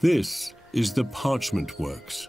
This is the Parchment Works,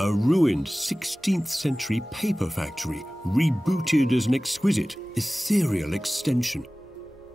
a ruined 16th century paper factory rebooted as an exquisite, ethereal extension.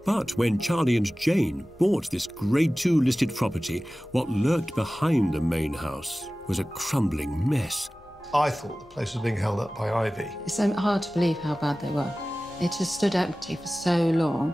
But when Charlie and Jane bought this Grade 2 listed property, what lurked behind the main house was a crumbling mess. I thought the place was being held up by ivy. It's so hard to believe how bad they were. It just stood empty for so long.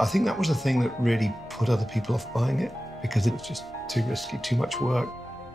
I think that was the thing that really put other people off buying it because it was just too risky, too much work.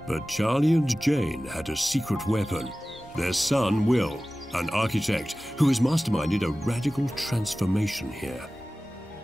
But Charlie and Jane had a secret weapon. Their son, Will, an architect who has masterminded a radical transformation here.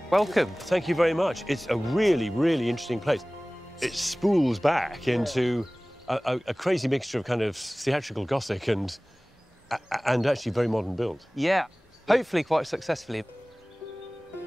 Welcome. Thank you very much. It's a really, really interesting place. It spools back into a, a, a crazy mixture of kind of theatrical Gothic and, and actually very modern build. Yeah, hopefully quite successfully.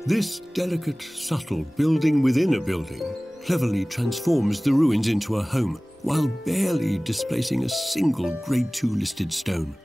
This delicate, subtle building within a building cleverly transforms the ruins into a home while barely displacing a single Grade 2 listed stone.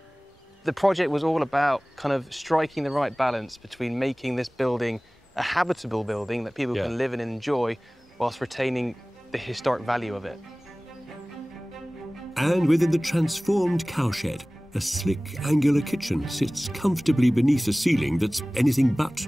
The project was all about kind of striking the right balance between making this building a habitable building that people yeah. can live and enjoy whilst retaining the historic value of it. And within the transformed cowshed, a slick, angular kitchen sits comfortably beneath a ceiling that's anything but.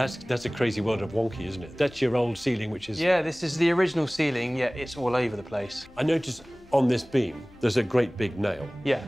That's, that's a crazy world of wonky, isn't it? That's your old ceiling, which is... Yeah, this is the original ceiling, yeah, it's all over the place. I noticed on this beam, there's a great big nail. Yeah,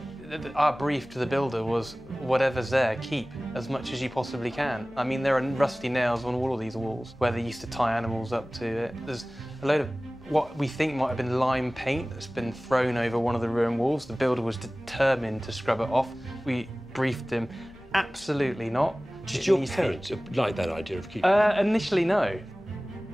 our brief to the builder was whatever's there, keep as much as you possibly can. I mean, there are rusty nails on all of these walls where they used to tie animals up to it. There's a load of what we think might have been lime paint that's been thrown over one of the ruined walls. The builder was determined to scrub it off. We briefed him, absolutely not. Did your parents like that idea of keeping uh, Initially, no.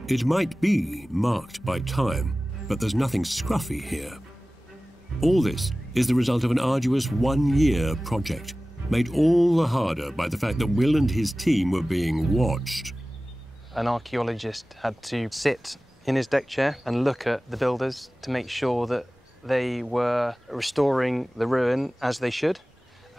It might be marked by time, but there's nothing scruffy here. All this is the result of an arduous one-year project, made all the harder by the fact that Will and his team were being watched. An archaeologist had to sit in his deck chair and look at the builders to make sure that they were restoring the ruin as they should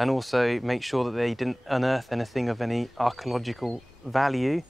and also make sure that they didn't unearth anything of any archaeological value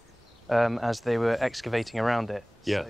um, as they were excavating around it. Yeah. So...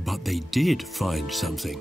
But they did find something.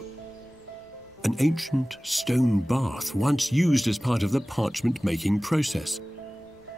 An ancient stone bath once used as part of the parchment making process.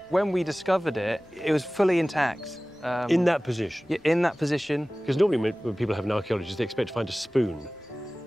When we discovered it, it was fully intact. Um, in that position? Yeah, in that position. Because normally when people have an archaeologist, they expect to find a spoon.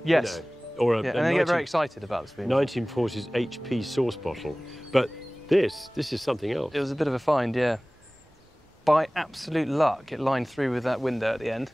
Yes. You know, or a, yeah, and they 19, get very excited about the spoon. 1940s HP sauce bottle. But this, this is something else. It was a bit of a find, yeah. By absolute luck, it lined through with that window at the end.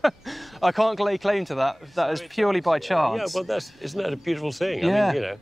I can't lay claim to that. That is purely by chance. Yeah, well, that's, isn't that a beautiful thing? Yeah. I mean, you know,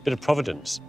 a bit of providence.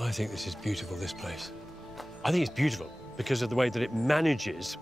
I think this is beautiful, this place. I think it's beautiful because of the way that it manages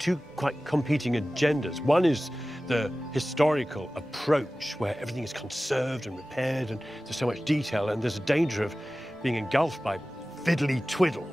two quite competing agendas. One is the historical approach where everything is conserved and repaired and there's so much detail and there's a danger of being engulfed by fiddly twiddle.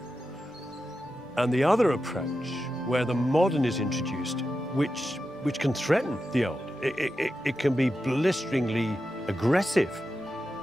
And the other approach where the modern is introduced, which, which can threaten the old. It, it, it can be blisteringly aggressive.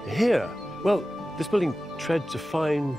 Here, well, this building treads a fine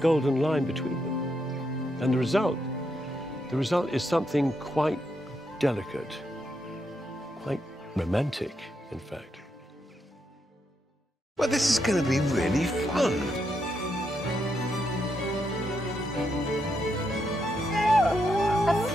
golden line between them. And the result, the result is something quite delicate, quite romantic, in fact. Well, this is going to be really fun.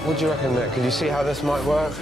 What do you reckon, Nick? Can you see how this might work?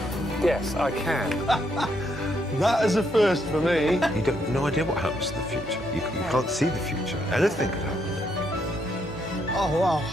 Yes, I can. That is a first for me. You don't have no idea what happens in the future. You, you can't see the future. Anything could happen. Oh, wow.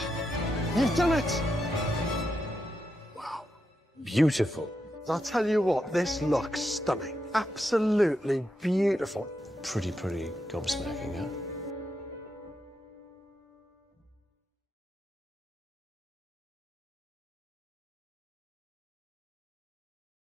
You've done it. Beautiful. I'll tell you what, this looks stunning. Absolutely beautiful. Pretty, pretty gobsmacking, huh?